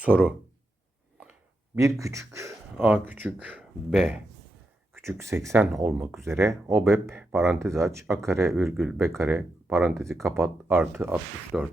Soru. Bir küçük a küçük b küçük 80 olmak üzere OBEP parantez aç a kare virgül b kare parantezi kapat artı 64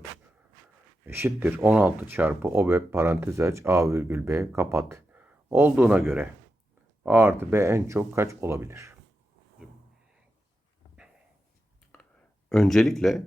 eşittir 16 çarpı OBEP parantez aç a virgül b kapat olduğuna göre a artı b en çok kaç olabilir? Öncelikle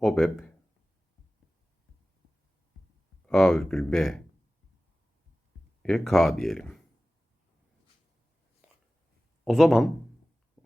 OBEP a virgül b k diyelim. O zaman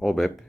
OBEP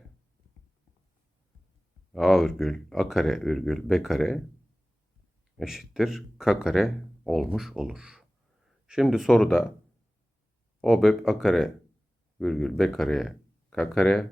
a virgül a kare virgül b kare eşittir k kare olmuş olur. Şimdi soruda OBEP a kare virgül b kareye k kare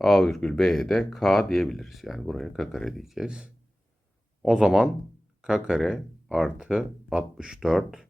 a virgül b'ye de k diyebiliriz. Yani buraya k kare diyeceğiz. O zaman k kare artı 64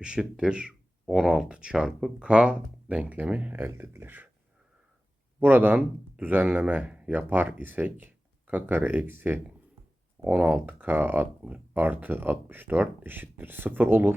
eşittir 16 çarpı k denklemi elde edilir. Buradan düzenleme yapar isek k kare eksi 16k artı 64 eşittir 0 olur.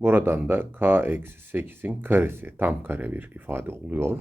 Buradan da k eksi 8'in karesi tam kare bir ifade oluyor.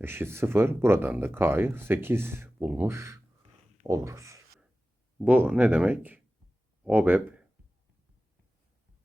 Eşit 0. Buradan da k'yı 8 bulmuş oluruz. Bu ne demek? OBEP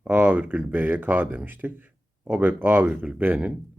A virgül B'ye K demiştik. OBEP A virgül B'nin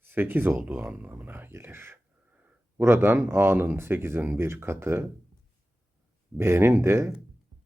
8 olduğu anlamına gelir. Buradan A'nın 8'in bir katı, B'nin de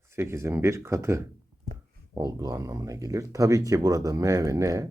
8'in bir katı olduğu anlamına gelir. Tabii ki burada M ve N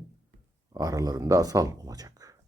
aralarında asal olacak.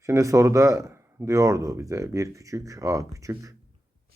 Şimdi soruda diyordu bize bir küçük A küçük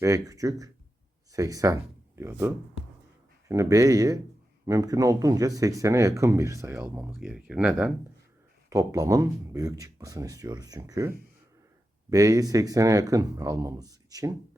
B küçük 80 diyordu. Şimdi B'yi mümkün olduğunca 80'e yakın bir sayı almamız gerekir. Neden? Toplamın büyük çıkmasını istiyoruz çünkü. B'yi 80'e yakın almamız için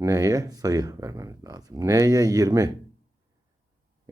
N'ye sayı vermemiz lazım. N'ye 20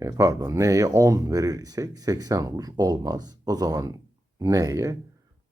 e, pardon N'ye 10 verir isek 80 olur. Olmaz. O zaman N'ye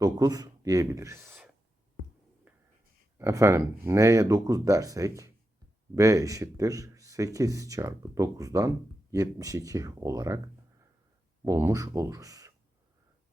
9 diyebiliriz. Efendim N'ye 9 dersek B eşittir 8 çarpı 9'dan 72 olarak bulmuş oluruz.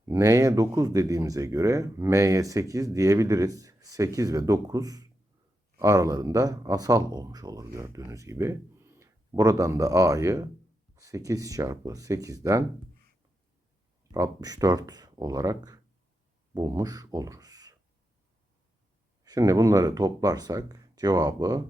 N'ye 9 dediğimize göre M'ye 8 diyebiliriz. 8 ve 9 aralarında asal olmuş olur gördüğünüz gibi. Buradan da A'yı 8 çarpı 8'den 64 olarak bulmuş oluruz. Şimdi bunları toplarsak cevabı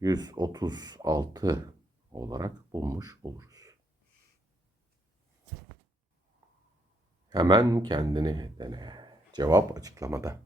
136 olarak bulmuş oluruz. Hemen kendini dene. Cevap açıklamada.